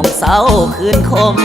องเสาคืนคม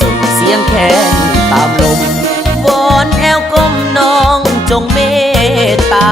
ส่งเสียงแค้นตามลมวอนแอวก้มน้องจงเมตตา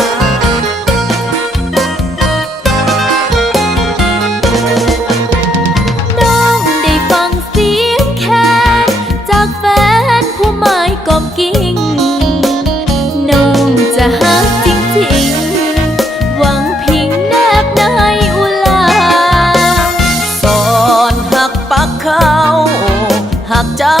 ากเจ้า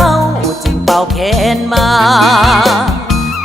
จึงเป่าแขนมา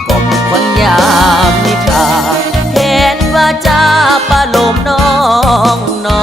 กบคนยามนิทาเห็นว่าจ้าปลาลมน้องนอง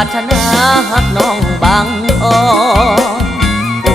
ารถนาหักน้องบางอ่อนโอ้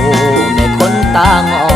แม่คนตางอ่อน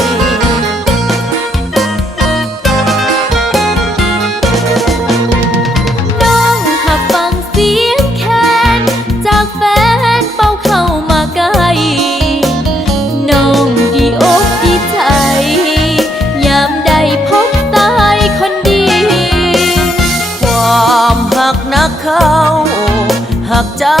หักเจ้า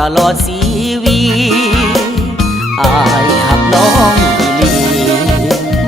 ตลอดสีวีอายหักน้องอีลี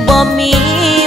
บ่มี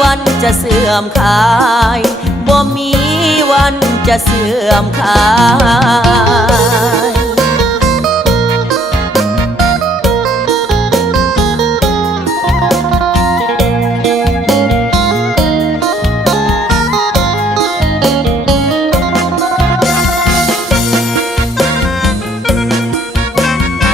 วันจะเสื่อมคายบ่มีวันจะเสื่อมคาย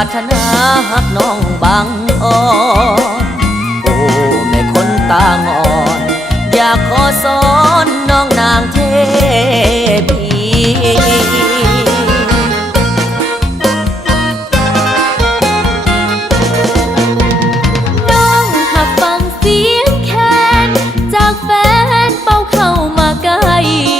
ารถนาหักน้องบางอ่อนโอ้แม่คนตางอ่อน อยากขอสอนน้องนางเท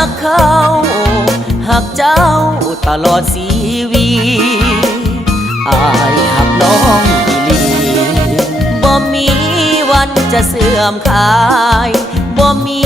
กนักเขาหักเจ้าตลอดสีวีอายหักน้องอีลีบ่มีวันจะเสื่อมคายบ่มี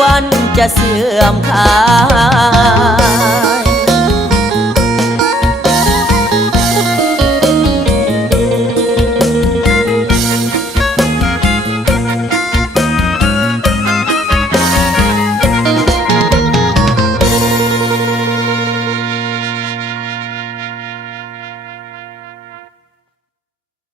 วันจะเสื่อมคาย